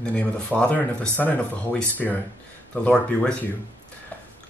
In the name of the Father, and of the Son, and of the Holy Spirit, the Lord be with you.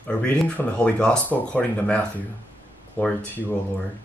A reading from the Holy Gospel according to Matthew. Glory to you, O Lord.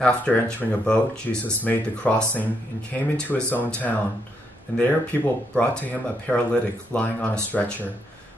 After entering a boat, Jesus made the crossing and came into his own town, and there people brought to him a paralytic lying on a stretcher.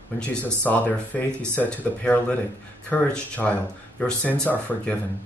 When Jesus saw their faith, he said to the paralytic, Courage, child, your sins are forgiven.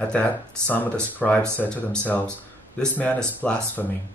At that, some of the scribes said to themselves, This man is blaspheming.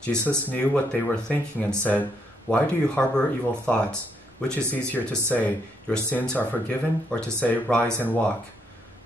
Jesus knew what they were thinking and said, Why do you harbor evil thoughts? Which is easier to say, Your sins are forgiven, or to say, Rise and walk?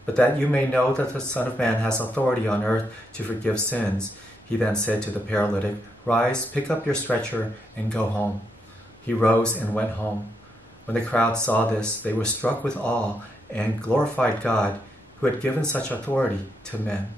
But that you may know that the Son of Man has authority on earth to forgive sins, he then said to the paralytic, Rise, pick up your stretcher, and go home. He rose and went home. When the crowd saw this, they were struck with awe and glorified God, who had given such authority to men.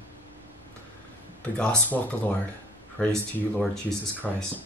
The Gospel of the Lord. Praise to you, Lord Jesus Christ.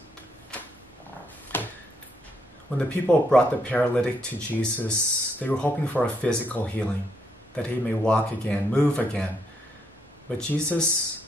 When the people brought the paralytic to Jesus, they were hoping for a physical healing, that he may walk again, move again. But Jesus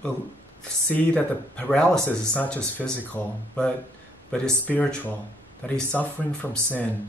will see that the paralysis is not just physical, but, but is spiritual, that he's suffering from sin.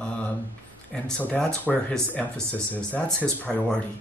Um, and so that's where his emphasis is. That's his priority.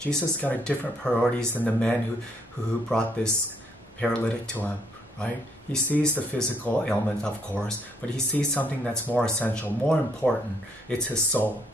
Jesus got a different priorities than the men who, who brought this paralytic to him, right? He sees the physical ailment, of course, but he sees something that's more essential, more important. It's his soul.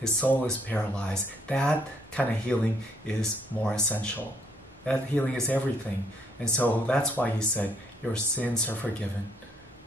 His soul is paralyzed. That kind of healing is more essential. That healing is everything. And so that's why he said, Your sins are forgiven.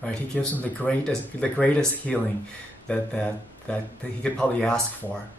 Right? He gives him the greatest the greatest healing that that that, that he could probably ask for.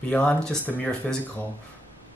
Beyond just the mere physical,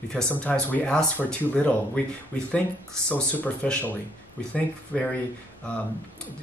because sometimes we ask for too little. We, we think so superficially. We think very, um,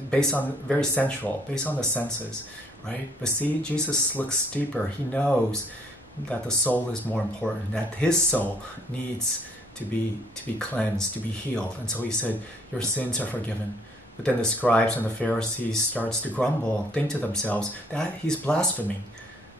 based on, very central, based on the senses, right? But see, Jesus looks deeper. He knows that the soul is more important, that his soul needs to be, to be cleansed, to be healed. And so he said, your sins are forgiven. But then the scribes and the Pharisees starts to grumble and think to themselves that he's blaspheming.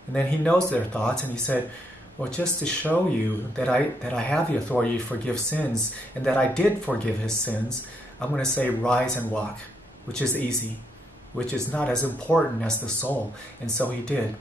And then he knows their thoughts and he said, well, just to show you that I, that I have the authority to forgive sins and that I did forgive his sins, I'm going to say rise and walk, which is easy, which is not as important as the soul. And so he did.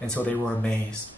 And so they were amazed.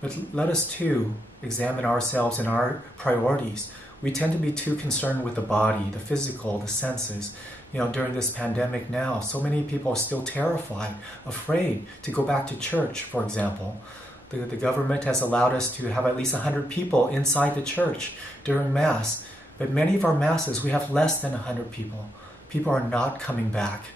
But let us too examine ourselves and our priorities. We tend to be too concerned with the body, the physical, the senses. You know, during this pandemic now, so many people are still terrified, afraid to go back to church, for example. The, the government has allowed us to have at least 100 people inside the church during Mass. But many of our Masses, we have less than 100 people. People are not coming back.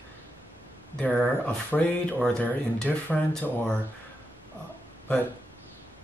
They're afraid or they're indifferent or, uh, but,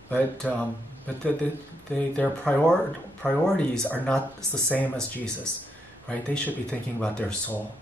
but, um, but the, the, they, their prior, priorities are not the same as Jesus, right? They should be thinking about their soul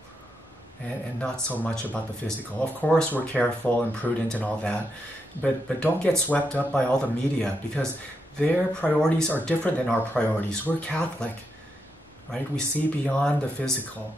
and, and not so much about the physical. Of course, we're careful and prudent and all that, but but don't get swept up by all the media because their priorities are different than our priorities. We're Catholic, right? We see beyond the physical,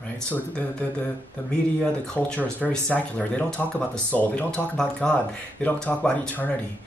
right? So the, the, the, the media, the culture is very secular. They don't talk about the soul. They don't talk about God. They don't talk about eternity.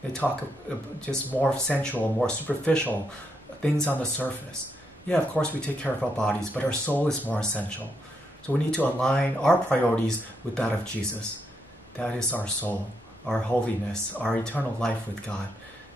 They talk just more sensual, more superficial things on the surface. Yeah, of course we take care of our bodies, but our soul is more essential. So we need to align our priorities with that of Jesus. That is our soul, our holiness, our eternal life with God,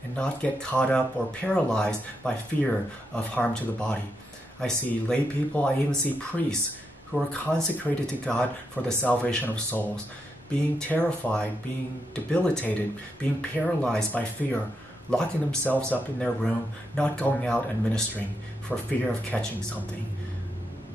and not get caught up or paralyzed by fear of harm to the body. I see lay people, I even see priests who are consecrated to God for the salvation of souls, being terrified, being debilitated, being paralyzed by fear, locking themselves up in their room, not going out and ministering for fear of catching something.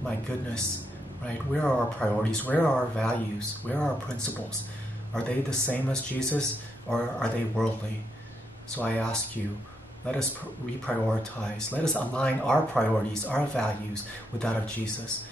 My goodness right? Where are our priorities? Where are our values? Where are our principles? Are they the same as Jesus or are they worldly? So I ask you, let us reprioritize. Let us align our priorities, our values with that of Jesus.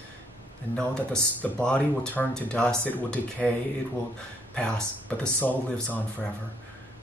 And know that the, the body will turn to dust, it will decay, it will pass, but the soul lives on forever.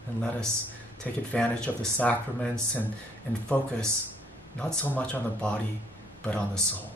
And let us take advantage of the sacraments and, and focus not so much on the body, but on the soul.